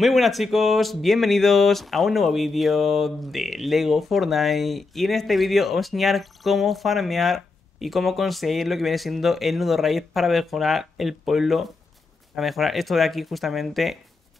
Muy buenas chicos, bienvenidos a un nuevo vídeo de Lego Fortnite y en este vídeo os voy a enseñar cómo farmear y cómo conseguir lo que viene siendo el nudo raíz para mejorar el pueblo, para mejorar esto de aquí justamente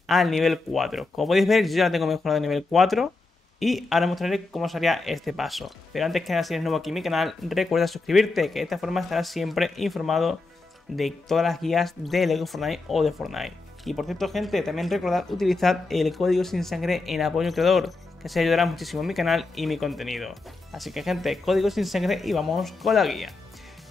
al nivel 4. Como podéis ver yo ya tengo mejorado a nivel 4 y ahora mostraré cómo sería este paso. Pero antes que nada si eres nuevo aquí en mi canal recuerda suscribirte que de esta forma estarás siempre informado de todas las guías de Lego Fortnite o de Fortnite. Y por cierto, gente, también recordad utilizar el código sin sangre en apoyo creador, que se ayudará muchísimo en mi canal y mi contenido. Así que, gente, código sin sangre y vamos con la guía.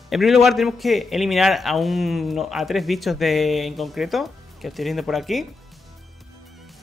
En primer lugar, tenemos que eliminar a, un, a tres bichos de, en concreto, que estoy viendo por aquí.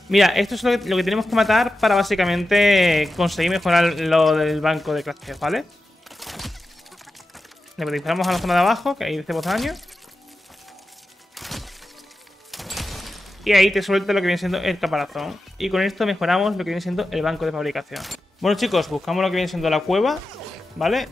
Mira, esto es lo que, tenemos que matar para básicamente conseguir mejorar lo del banco de clases, ¿vale? Le disparamos a la zona de abajo, que ahí dice daño. Y ahí te suelta lo que viene siendo el caparazón. Y con esto mejoramos lo que viene siendo el banco de fabricación. Bueno chicos, buscamos lo que viene siendo la cueva, ¿vale?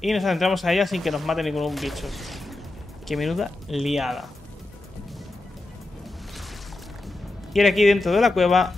Y nos adentramos a sin que nos mate ningún bicho. Qué menuda liada. Y ahora aquí dentro de la cueva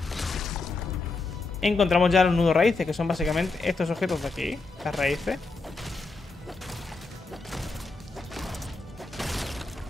encontramos ya los nudos raíces, que son básicamente estos objetos de aquí, las raíces.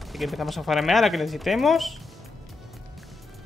Así que empezamos a farmear a que necesitemos.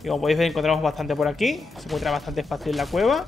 Y como podéis ver encontramos bastante por aquí. Se encuentra bastante fácil la cueva.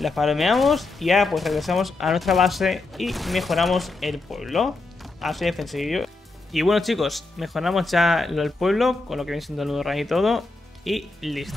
La farmeamos y ya pues regresamos a nuestra base y mejoramos el pueblo. Así de sencillo. Y bueno chicos, mejoramos ya lo del pueblo con lo que viene siendo el nudo raíz y todo. Y listo.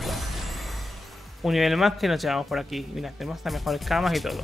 Un nivel más que nos llevamos por aquí. Mira, tenemos hasta mejores camas y todo.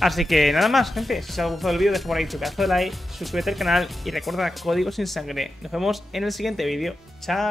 Así que nada más, gente. Si os ha gustado el vídeo, deja por ahí tu pedazo de like, suscríbete al canal y recuerda código sin sangre. Nos vemos en el siguiente vídeo. Chao.